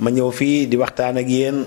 ma ñëw fii di waxtaan ak yéen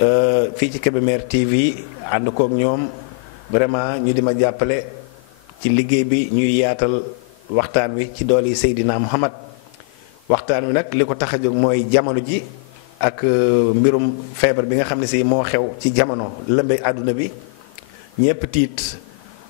euh, fii ci Kébémer TV ànd kook ñoom vraiment ñu di ma jàppale ci liggéey bi ñuy yaatal waxtaan wi ci doole yi Seydina Muhammad waxtaan wi nag li ko tax a jóg mooy jamono ji ak euh, mbirum feebar bi nga xam ne si moo xew ci jamono lëmbe àdduna bi ñépp tiit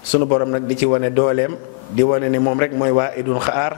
sunu borom nag di ci wane dooleem di wane ni moom rek mooy waa idun xaar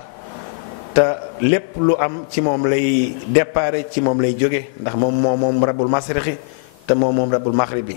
te lépp lu am ci moom lay déparé ci moom lay jóge ndax moom moo moom rabul masrixi te moom moom rabul maxribi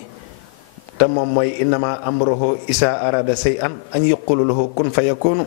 te moom mooy innama amruhu isa arada say an an yuqulu lahu kun fa yakunu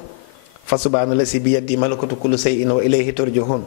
fa subhaana la si bi yaddi malakutu kulli shay'in wa ilayhi turjahun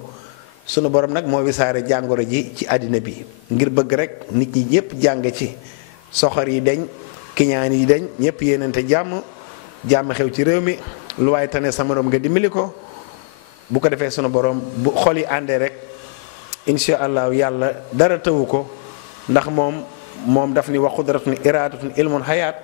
sunu borom nag moo wisaare jàngoro ji ci àddina bi ngir bëgg rek nit ñi ñëpp jàng ci soxor yi deñ kiñaan yi deñ ñëpp yéenante jàmm jàmm xew ci réew mi lu waaye tane sa morom nga dimbali ko bu ko defee sunu borom bu xol yi àndee rek incha allah yàlla dara tëwu ko ndax moom moom daf ni wax qudratun iraadatun ilmun xayaat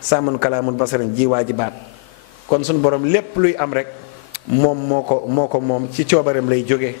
sàmmun kalaamun basarin ji waajibaat kon suñu borom lépp luy am rek moom moo ko moo ko moom ci coobareem lay jóge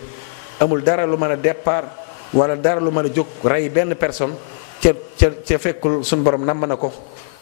amul dara lu mën a départ wala dara lu mën a jóg rey benn personne ca ca ca fekkul suñu borom namm na ko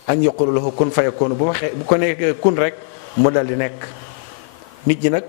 an yaqulu lahu kun fayakoonu bu waxee bu ko nekkee kun rek mu dal di nekk nit ñi nag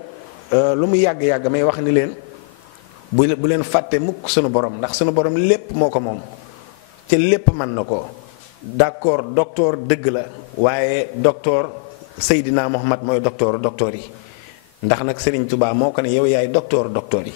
euh, lu mu yàgg-yàgg may wax ni leen bu bu leen fàtte mukk sunu borom ndax sunu borom lépp moo ko moom te lépp mën na ko d'accord docteur dëgg la waaye docteur Seydina Muhammad mooy docteur docteur yi ndax nag Serigne Touba moo ko ne yow yaay docteur docteur yi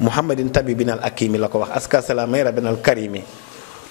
muhammadin tabi binal akimi la ko wax aska salaamay rabinal karimi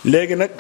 léegi nag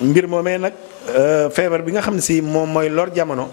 mbir moomee nag euh, feebar bi nga xam ne si moom mooy lor jamono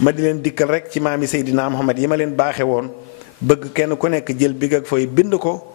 ma di leen dikkal rek ci maami Seydina Muhammad yi ma leen baaxe woon bëgg kenn ku nekk jël big ak fooy bind ko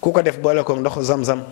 ku ko def boole ko ndox zam-zam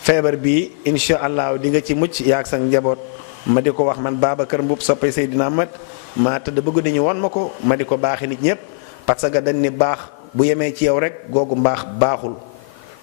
feebar bii incha allah di nga ci mucc yaag sa njaboot ma di ko wax man Babacar Mboup soppay Seydina Ahmed maa tëdd bëgg dañu won ma ko ma di ko baaxi nit ñëpp parce que dañ ni baax bu yemee ci yow rek googu mbaax baaxul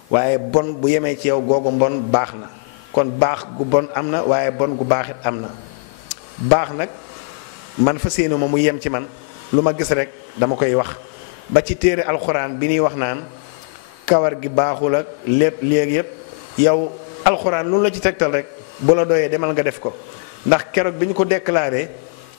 waaye bon bu yemee ci yow googu mbon baax na kon baax gu bon am na waaye bon gu baaxit am na baax nag man fa séenu ma mu yem ci man lu ma gis rek dama koy wax ba ci téere alxuraan bi ñuy wax naan kawar gi baaxul ak lépp léegi yëpp yow alxuraan lu la ci tegtal rek bu la doyee demal nga def ko ndax keroog bi ñu ko déclaré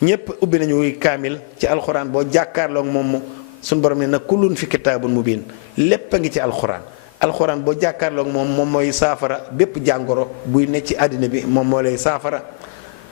ñëpp ubbi nañu wuy kaamil ci alxuraan boo jàkkaarloog moom suñu borom ne na kullun fi kitaabun mubiin lépp a ngi ci alxuraan alxuraan boo jàkkaarloog moom moom mooy saafara bépp jàngoro buy ne ci àddina bi moom moo lay saafara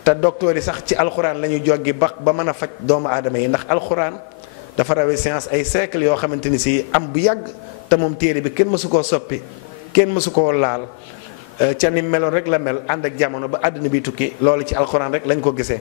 te docteur yi sax ci alxuraan la ñu joggi ba ba mën a faj doomu aadama yi ndax alxuraan dafa rawee science ay siècle yoo xamante ni si am bu yàgg te moom téere bi kenn mësu koo soppi kenn mësu koo laal euh, ca ni meloon rek la mel ànd ak jamono ba àddina bi tukki loolu ci alxuraan rek lañ ko gisee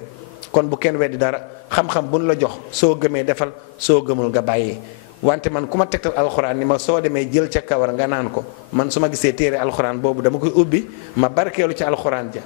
kon bu kenn weddi dara xam-xam buñ la jox soo gëmee defal soo gëmul nga bàyyi wante man ku ma tegtal alxuraan ni ma soo demee jël ca kawar nga naan ko man su ma gisee téere alxuraan boobu dama koy ubbi ma barkeelu ci alxuraan ja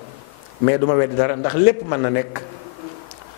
mais duma weddi dara ndax lépp mën na nekk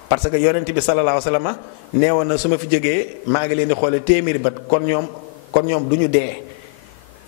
parce que yonent bi sallallahu alayhi wa sallam nee woon na su ma fi jógee maa ngi leen di xoole téeméeri bët kon ñoom kon ñoom du ñu dee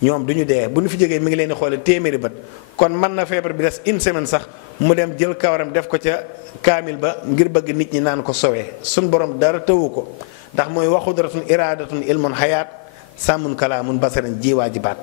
ñoom du ñu dee bu ñu fi jógee mi ngi leen di xoole téeméeri bët kon mën na feebar bi des une semaine sax mu dem jël kawaram def ko ca kaamil ba ngir bëgg nit ñi naan ko sowee suñ borom dara tëwu ko ndax mooy waxudratun iraadatun ilmun xayaat sàmmun kalaamun basaran ji waa ji baat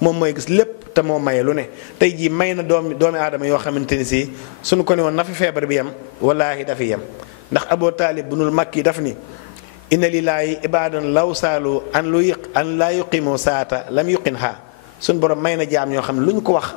moom mooy gis lépp te moo maye lu ne tey jii may na doomi doomi aadama yoo xamante ni si suñu ko ne woon na fi feebar bi yem wallaahi dafi yem ndax aboo taalib bu nul mag yi daf ni inna lillaahi ibaadan law saalu an lu yuq an laa yuqimu saata lam yuqin ha suñu borom may na jaam ñoo xam ne lu ñu ko wax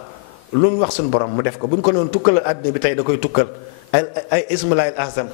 lu ñu wax suñu borom mu def ko bu ñu ko noonu tukkal àddina bi tey da koy tukkal ay ay ismulaayil ahsam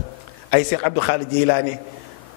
ay Cheikh Abdou Khalid Jilaani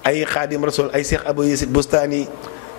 ay xaadim rasul ay Cheikh Abou Yazid Bustani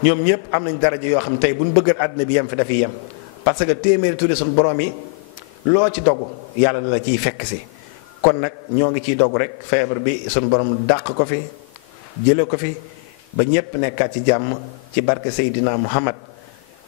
ñoom ñëpp am nañ daraja yoo xam tey bu ñu bëgg àddina bi yem fi dafiy yem parce que téeméeri turi suñu borom yi loo ci dogu yàlla na la ciy fekk si kon nag ñoo ngi ciy dogu rek feebar bi suñu borom dàq ko fi jële ko fi ba ñëpp nekkaat ci jàmm ci barke Seydina Muhammad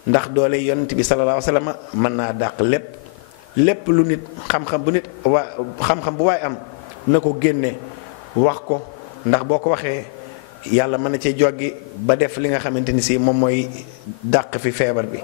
ndax doole yonent bi sallallahu alayhi wa sallam mën naa dàq lépp lépp lu nit xam-xam bu nit waa xam-xam bu waay am na ko génne wax ko ndax boo ko waxee yàlla mën na cee joggi ba def li nga xamante ni si moom mooy dàq fi feebar bi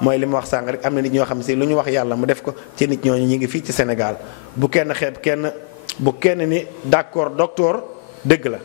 mooy li ma wax sàng rek am na nit ñoo xam si lu ñu wax yàlla mu def ko ci nit ñooñu ñu ngi fii ci Sénégal bu kenn xeeb kenn bu kenn ni d'accord docteur dëgg la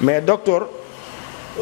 mais docteur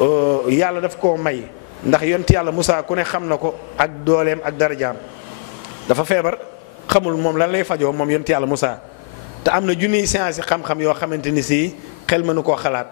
euh, yàlla daf koo may ndax yonti yàlla Moussa ku ne xam na ko ak dooleem ak darajaam dafa feebar xamul moom lan lay fajoo moom yonti yàlla Moussa te am na junniy science xam-xam yoo xamante ni si xel mënu koo xalaat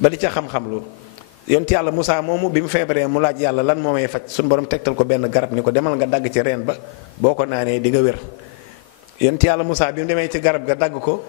ba di ca xam-xam lu yonti yàlla Moussa moomu bi mu feebaree mu laaj yàlla lan moo may faj suñu borom tegtal ko benn garab ni ko demal nga dagg ci reen ba boo ko naanee di nga wér yent yàlla Moussa bi mu demee ci garab ga dagg ko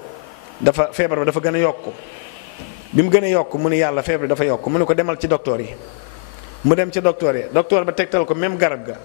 dafa feebar bi dafa gën a yokk bi mu gën a yokk mu ne yàlla feebar bi dafa yokk mu ne ko demal ci docteur yi mu dem ci docteur yi docteur ba tegtal ko même garab ga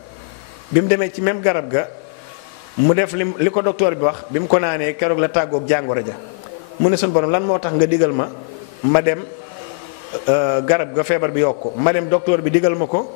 bi mu demee ci même garab ga mu def li li ko docteur bi wax bi mu ko naanee keroog la tàggoog jàngoro ja mu ne suñu borom lan moo tax nga digal ma ma dem euh, garab ga feebar bi yokk ma dem docteur bi digal ma ko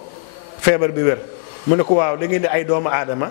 feebar bi wér mu ne ko waaw da ngeen di ay doomu aadama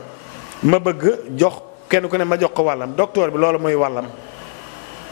ma bëgg jox kenn ku ne ma jox ko wàllam docteur bi loolu mooy wàllam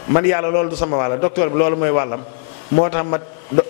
man yàlla loolu du sama wàlla docteur bi loolu mooy wàllam moo tax ma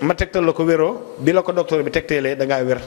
ma tegtal la ko wéroo bi la ko docteur bi tegtalee da ngaa wér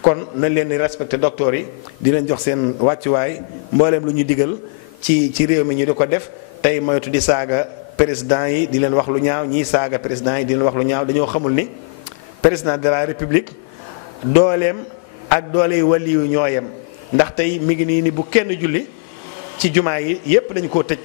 kon nañ leen di respecté docteur yi di leen jox seen wàccuwaay mbooleem lu ñu digal ci ci réew mi ñu di ko def tey moytu di saaga président yi di leen wax lu ñaaw ñiy saaga président yi di leen wax lu ñaaw dañoo xamul ni président de la république dooleem ak doole yi wali yu ñooyam ndax tey mi ngi nii ni bu kenn julli ci jumaa yi yépp dañ koo tëj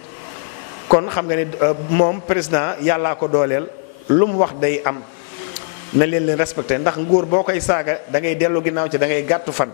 kon xam nga ne euh, moom président yàllaa ko dooleel lu mu wax day am na leen leen respecté ndax nguur boo koy saaga da ngay dellu ginnaaw ci da ngay gàttu fan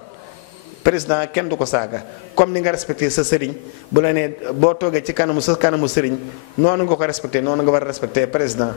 président kenn du ko saaga comme ni nga respecté sa sëriñ bu la nee boo toogee ci kanamu sa kanamu sëriñ noonu nga ko respecté noonu nga war a respecté président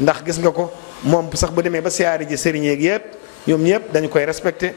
ndax gis nga ko moom sax bu demee ba siyaari ji sëriñ yeeg yëpp ñoom ñëpp dañu koy respecté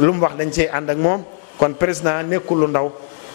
lu mu wax dañ cee ànd ak moom kon président nekkul lu ndaw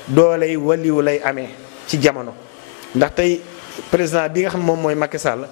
dooley waliwu lay amee ci jamono ndax tey président bi nga xam moom mooy Macky Sall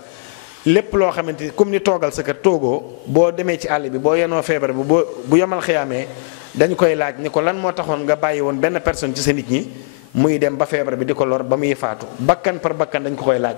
lépp loo xamante ni comme ni toogal sa kër toogoo boo demee ci àll bi boo yenoo feebar bi boo bu yemal xiyaamee dañu koy laaj ni ko lan moo taxoon nga bàyyi woon benn personne ci sa nit ñi muy dem ba feebar bi di ko lor ba muy faatu bakkan par bakkan dañ ko koy laaj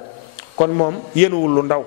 kon moom yenuwul lu ndaw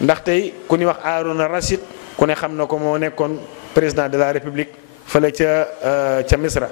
ndax tey ku ñuy wax Arouna Rachid ku ne xam na ko moo nekkoon président de la république fële ca ca Misra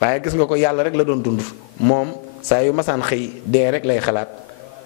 waaye gis nga ko yàlla rek la doon dund moom saa yu masaan xëy dee rek lay xalaat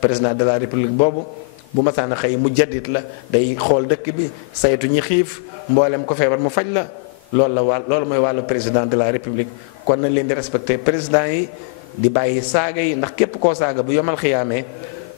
président de la république boobu bu masaan xëy mu jaddit la day xool dëkk bi saytu ñi xiif mboolem ko feebar mu faj la loolu la wàll loolu mooy wàllu président de la république kon nañ leen di respecté président yi di bàyyi saaga yi ndax képp koo saaga bu yomal xiyaamee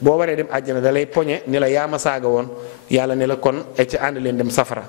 boo waree dem àjjana da lay poñe ni la yaama saaga woon yàlla ne la kon ay ci ànd leen dem safara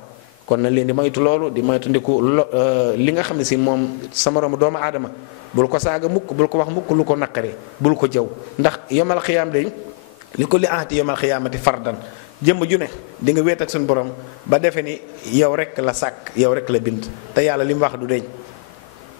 kon na leen di moytu loolu di moytu ndiku lo euh, li nga xam ne si moom sa moroomu doomu aadama bul ko saaga mukk bul ko wax mukk lu ko naqari bul ko jëw ndax yomal xiyaam day li ko li aati yomal xiyaamati fardan jëmm ju ne di nga wéet ak suñu borom ba defe ni yow rek la sàkk yow rek la bind te yàlla li mu wax du deñ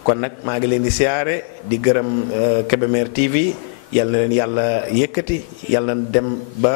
kon nag maa ngi leen di siyaare di gërëm euh, Kébémer TV yal na leen yàlla yëkkati yal na dem ba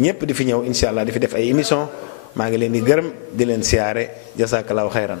ñëpp di fi ñëw incha allah di fi def ay émission maa ngi leen di gërëm di leen siyaare jasakalaaw xayran